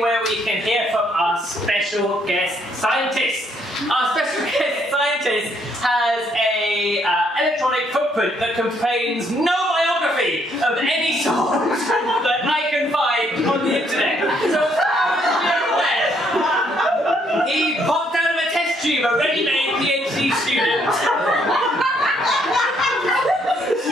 where we can hear from our special guest scientist. Our special guest scientist has a uh, electronic footprint that contains no biography of any sort that I can find on the internet. So, as far as you're aware, he popped out of a test tube, a ready-made PhD student.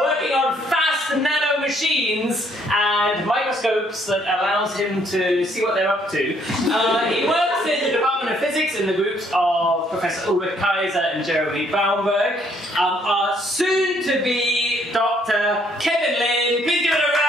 working on fast nano machines and microscopes that to see what they're up to. Uh, he works in the Department of Physics in the groups of Professor Ulrich Keyser and Jeremy Baumberg. Um, our soon-to-be Dr. Kevin Lim. Please give it a round.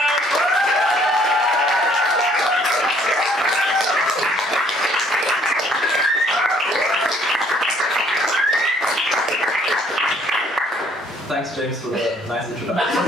Thanks, James, for the nice introduction.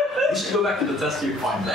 we should go back to the test tube point.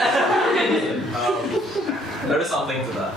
Um, there is something to that.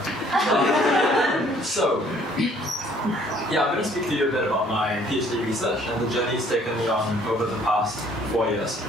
Um, so, yeah, I'm going to speak to you a bit about my PhD research and the journey it's taken me on over the past four years,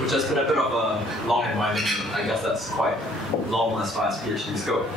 which has been a bit of a long and winding. I guess that's quite normal as far as PhDs go.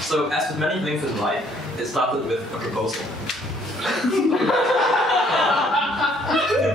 So, as with many things in life, it started with a proposal.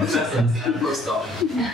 professors and postdoc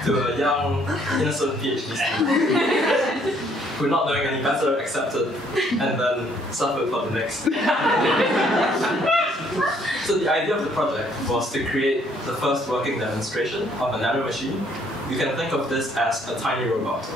to a young, innocent PhD student who, not knowing any better, accepted and then suffered for the next. so the idea of the project was to create the first working demonstration of a nano machine. You can think of this as a tiny robot.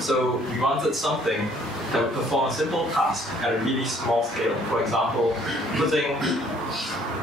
So we wanted something that would perform a simple task at a really small scale. For example, putting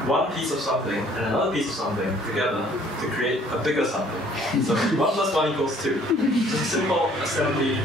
one piece of something and another piece of something together to create a bigger something. So one plus one equals two. Just a simple assembly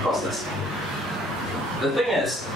process. The thing is,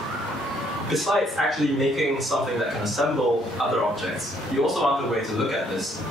besides actually making something that can assemble other objects, you also want a way to look at this.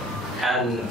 And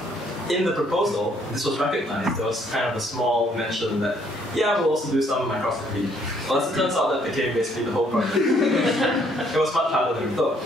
in the proposal, this was recognized. There was kind of a small mention that, yeah, we'll also do some microscopy. Well, as it turns out, that became basically the whole project. it was much harder than we thought.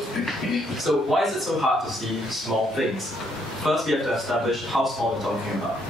So why is it so hard to see small things? First, we have to establish how small we're talking about.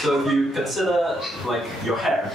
So if you consider like your hair,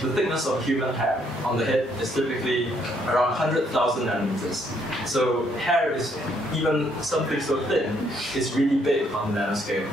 the thickness of human hair on the head is typically around 100,000 nanometers. So hair is even something so thin is really big on the nanoscale.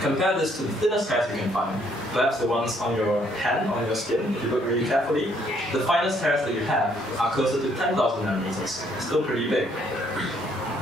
Compare this to the thinnest hairs you can find, perhaps the ones on your hand, on your skin, if you look really carefully. The finest hairs that you have are closer to 10,000 nanometers, still pretty big.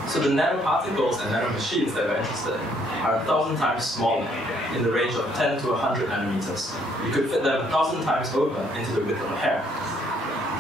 So the nanoparticles and nanomachines that we're interested in are a thousand times smaller, in the range of 10 to 100 nanometers. You could fit them a thousand times over into the width of a hair.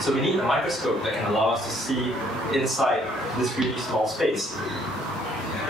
So we need a microscope that can allow us to see inside this really small space.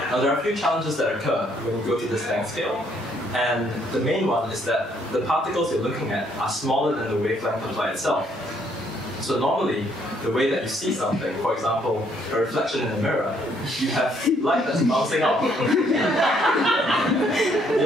Now there are a few challenges that occur when you go to this length scale. And the main one is that the particles you're looking at are smaller than the wavelength of light itself. So normally, the way that you see something, for example, a reflection in a mirror, you have light that's bouncing off. have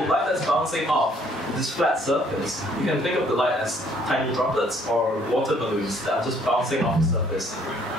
light that's bouncing off this flat surface. You can think of the light as tiny droplets or water balloons that are just bouncing off the surface.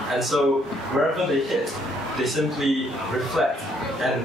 And so wherever they hit, they simply reflect and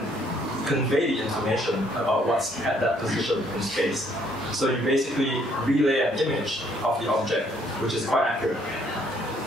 convey the information about what's at that position in space. So you basically relay an image of the object, which is quite accurate.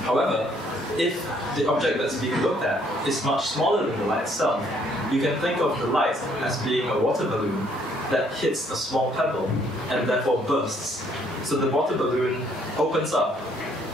However, if the object that's being looked at is much smaller than the light itself, you can think of the light as being a water balloon that hits a small pebble and therefore bursts. So the water balloon opens up,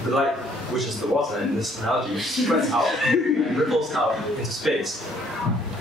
the light, which is the water in this analogy, spreads out and ripples out into space.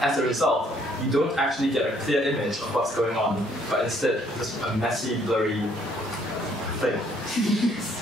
As a result, you don't actually get a clear image of what's going on, but instead just a messy, blurry thing.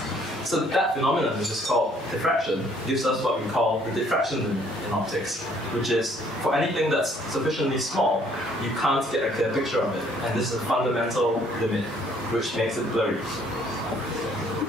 So that phenomenon, which is called diffraction, gives us what we call the diffraction limit in optics, which is for anything that's sufficiently small, you can't get a clear picture of it. And this is a fundamental limit, which makes it blurry.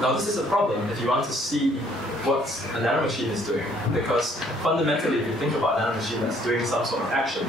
Now this is a problem if you want to see what a nanomachine is doing, because fundamentally if you think about a nanomachine that's doing some sort of action,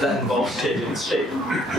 that involves changing its shape.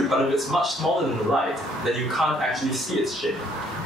But if it's much smaller than the light, then you can't actually see its shape.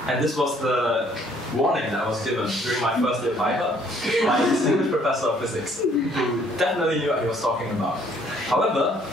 And this was the warning that I was given during my first year Viva by a distinguished professor of physics, who definitely knew what he was talking about. However,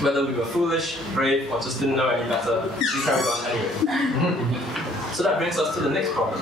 whether we were foolish, brave, or just didn't know any better, we carried on anyway. So that brings us to the next problem,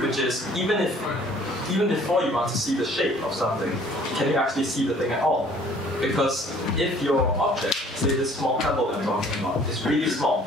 which is even if even before you want to see the shape of something, can you actually see the thing at all? Because if your object, say this small pebble I'm talking about, is really small,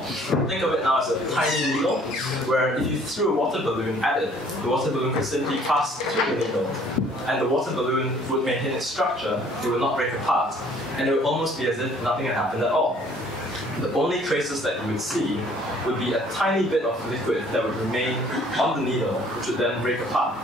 think of it now as a tiny needle, where if you threw a water balloon at it, the water balloon could simply pass through the needle, and the water balloon would maintain its structure, it would not break apart, and it would almost be as if nothing had happened at all. The only traces that you would see would be a tiny bit of liquid that would remain on the needle, which would then break apart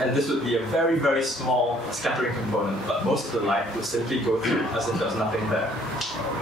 and this would be a very, very small scattering component, but most of the light would simply go through as if there's nothing there.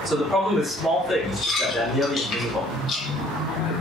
So the problem with small things is that they're nearly invisible.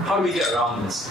How do we get around this?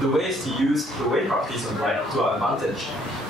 The way is to use the wave properties of light to our advantage.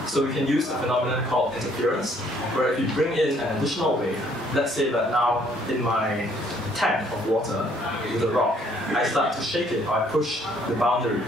So we can use a phenomenon called interference, where if you bring in an additional wave, let's say that now in my tank of water with a rock, I start to shake it I push the boundary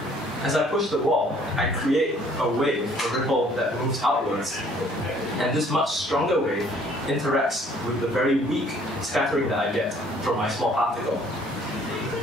as I push the wall, I create a wave, a ripple that moves outwards. And this much stronger wave interacts with the very weak scattering that I get from my small particle.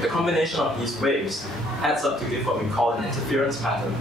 The combination of these waves adds up to give what we call an interference pattern,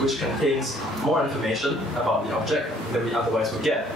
which contains more information about the object than we otherwise would get.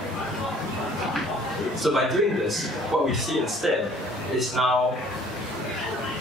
So by doing this, what we see instead is now,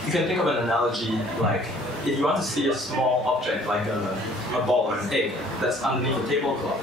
you can think of an analogy like if you want to see a small object like a, a ball or an egg that's underneath a tablecloth,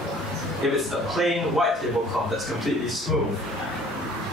if it's a plain white tablecloth that's completely smooth,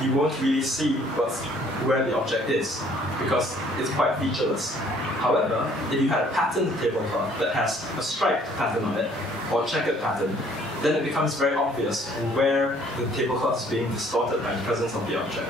you won't really see what's, where the object is because it's quite featureless. However, if you had a patterned tablecloth that has a striped pattern on it or a checkered pattern, then it becomes very obvious where the tablecloth is being distorted by the presence of the object.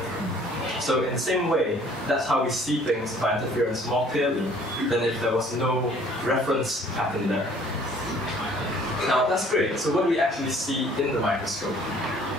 So in the same way, that's how we see things by interference more clearly than if there was no reference pattern there. Now that's great. So what do we actually see in the microscope?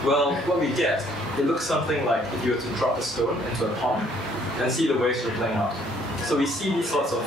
Well, what we get, it looks something like if you were to drop a stone into a pond and see the waves rippling out. So we see these sorts of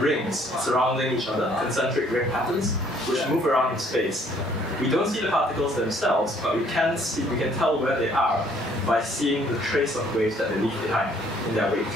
rings surrounding each other, concentric ring patterns, which move around in space. We don't see the particles themselves, but we can see, we can tell where they are by seeing the trace of waves that they leave behind in their wake.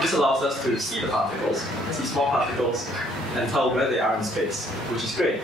This allows us to see the particles, see small particles, and tell where they are in space, which is great.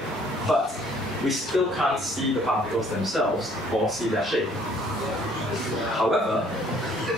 But we still can't see the particles themselves or see their shape. However,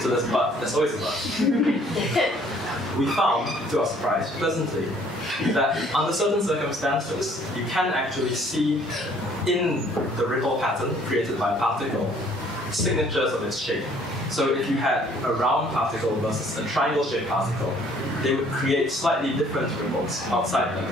so there's but, there's always a but. we found, to our surprise, pleasantly, that under certain circumstances, you can actually see in the ripple pattern created by a particle signatures of its shape. So if you had a round particle versus a triangle-shaped particle, they would create slightly different ripples outside them,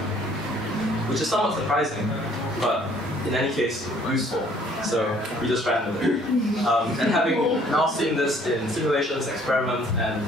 which is somewhat surprising, but in any case, useful. So we just ran with it. Um, and having now seen this in simulations, experiments, and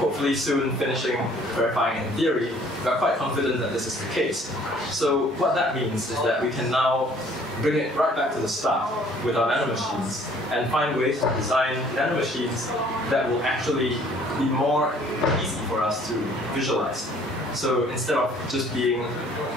hopefully soon finishing verifying in theory, we are quite confident that this is the case. So what that means is that we can now bring it right back to the start with our nanomachines and find ways to design nanomachines that will actually be more easy for us to visualize. So instead of just being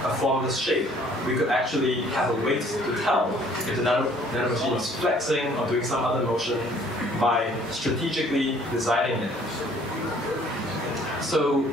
a formless shape, we could actually have a way to tell if the nano, nanomachine is flexing or doing some other motion by strategically designing it. So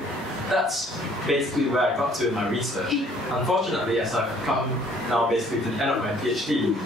that's basically where I got to in my research. Unfortunately, as I've come now basically to the end of my PhD,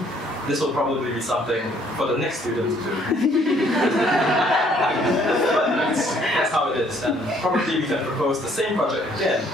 this will probably be something for the next student to do. but that's, that's how it is, and probably we can propose the same project again.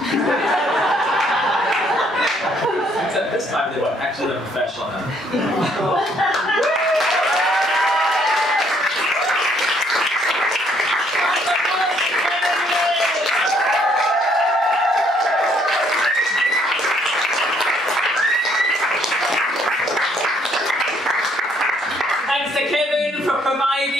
Except this time they were actually a professional.